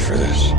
for this.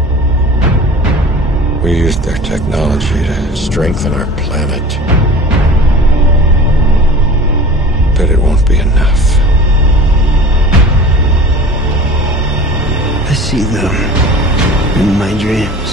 We used their technology to strengthen our planet. But it won't be enough. I see them in my dreams.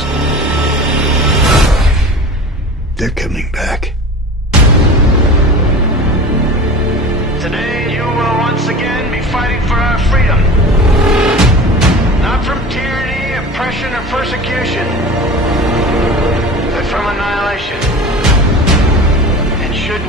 They're coming back.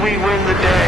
We win the day,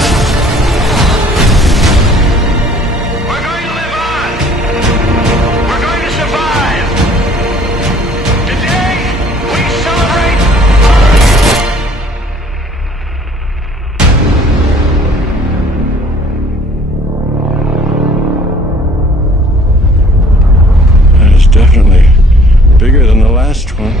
last one.